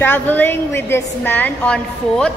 traveling with this man on foot.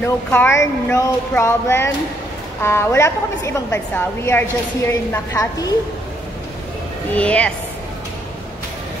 No car, no problem. Uh, wala pa kami sa ibang bansa. We are just here in Makati. Yes.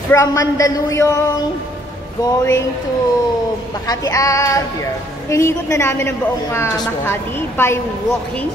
From Mandaluyong, going to Makati Ave. Inikot na namin ang buong uh, Makati by walking.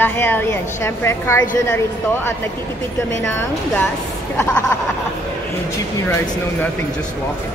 Dahil yan, syempre cardio na rin to at nagtitipid kami ng gas. no jeepney rides, no nothing, just walking.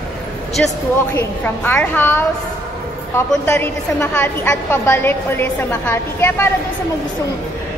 Just walking from our house, papunta rito sa Makati at pabalik ulit sa Makati. Kaya para dun sa mga gustong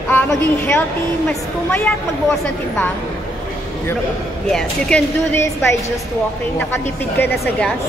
uh, maging healthy, mas pumayat, magbawas ng timbang. Yep. Yes, you can do this by just walking. Nakatipid ka na sa gas.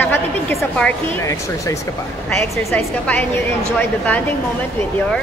Nakatipid ka sa parking. Na-exercise ka pa. Na-exercise ka pa and you enjoy the bonding moment with your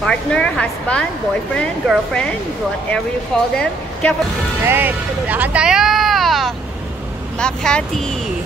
partner, husband, boyfriend, girlfriend, whatever you call them. Kaya po, hey, lahat tayo! Makati!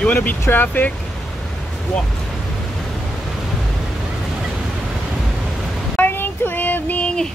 You wanna beat traffic? Walk. Morning to evening,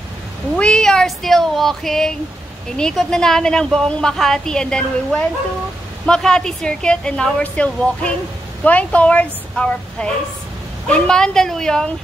we are still walking. Inikot na namin ang buong Makati and then we went to Makati Circuit and now we're still walking going towards our place in Mandaluyong.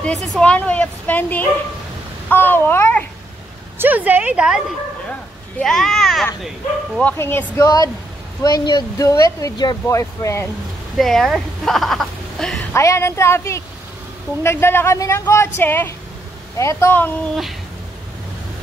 This is one way of spending our Tuesday, Dad. Yeah. Tuesday, Yeah. Walking is good when you do it with your boyfriend. There. Ayan ang traffic. Kung nagdala kami ng kotse, eto ang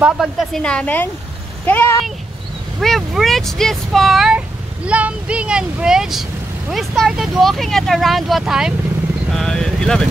babagtasin namin. Kaya, we've reached this far, Lambingan Bridge, We started walking at around what time? Uh, 11.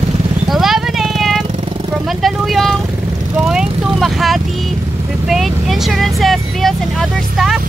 11 a.m. from Mandaluyong going to Makati. We paid insurances, bills, and other stuff.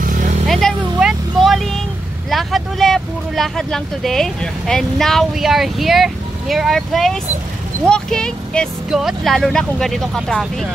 And then we went malling. Lakad uli. Puro lakad lang today. Yeah. And now we are here near our place. Walking is good, lalo na kung ganitong ka-traffic.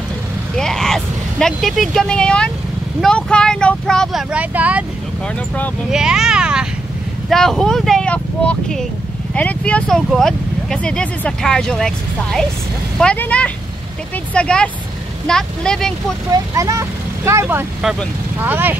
Yes! Nagtipid kami ngayon. No car, no problem. Right, Dad? No car, no problem. Yeah! the whole day of walking. And it feels so good kasi this is a cardio exercise. Pwede na. Tipid sa gas. Not living footprint. Ano? Carbon. Carbon. Okay.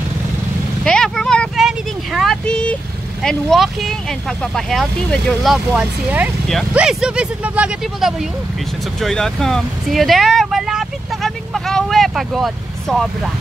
Kaya for more of anything happy and walking and pagpapahealthy with your loved ones here, Yeah. please do visit my blog at www. Patienceofjoy.com. See you there. Malapit na kaming makauwi. Pagod. Sobra.